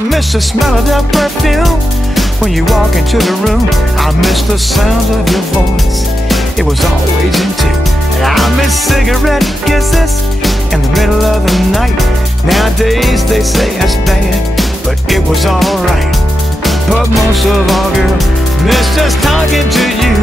miss the smell of that perfume when you walk into the room. I miss the sound of your voice. It was always in tune. And I miss cigarette kisses in the middle of the night. Nowadays they say that's bad, but it was alright. But most of all, girl, miss just talking to you.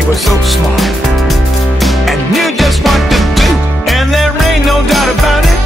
You were so smart and knew just what to do, and there ain't no doubt about it.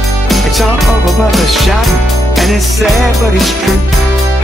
It's all over but the shouting, and it's sad but it's true.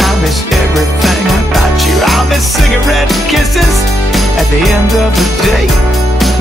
I miss everything about you. I miss cigarette kisses at the end of the day.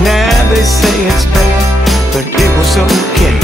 Now they say it's bad, but it was okay.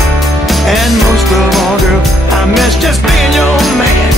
And most of all, girl, I miss just being your man.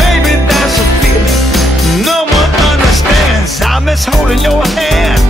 Baby, that's a feeling no one understands. I miss holding your hand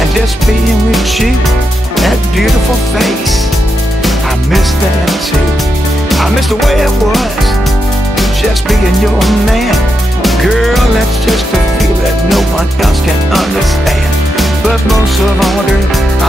and just being with you. That beautiful face, I miss that too.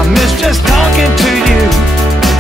Miss just talking to you.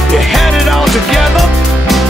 You had it all together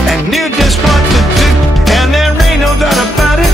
and knew just what to do. And there ain't no doubt about it.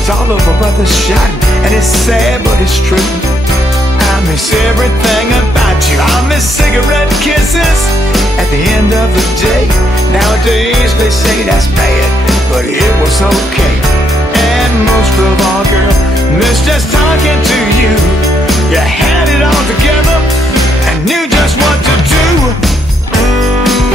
It's all over but the shot. And it's sad, but it's true. I miss everything about you. I miss cigarette kisses at the end of the day. Nowadays they say that's bad, but it was okay. And most of all, girl, miss just talking to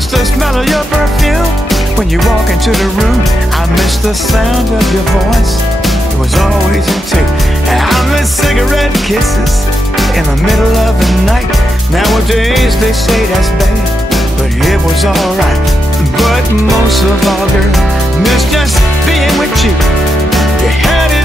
miss the smell of your perfume when you walk into the room. I miss the sound of your voice. It was always in tune. And I miss cigarette kisses in the middle of the night. Nowadays they say that's bad, but it was alright. But most of all, girl, miss just being with you. You had it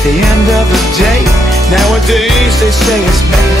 at the end of the day. Nowadays they say it's bad,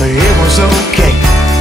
but it was okay.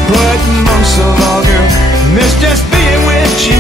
But most of all, girl, miss just being with you.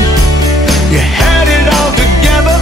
You had it all together,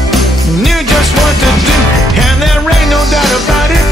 knew just what to do, and there ain't no doubt about it.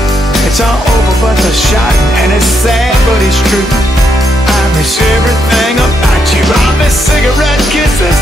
It's all over but the shot, and it's sad but it's true. I miss everything about you. I miss cigarette kisses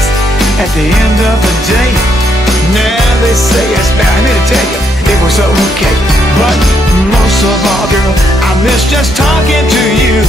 at the end of the day. Now they say it's bad. I'm here to tell you, it was okay. But most of all, girl, I miss just talking to you.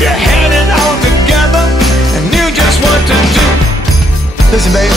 You had it all together and knew just what to do. Listen, baby,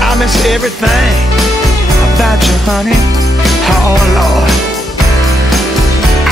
I miss everything about you, honey. Oh, Lord.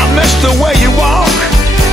I miss the way you walk.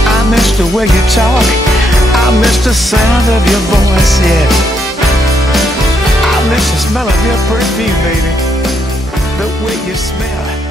I miss the way you talk. I miss the sound of your voice, yeah. I miss the smell of your perfume, baby. The way you smell.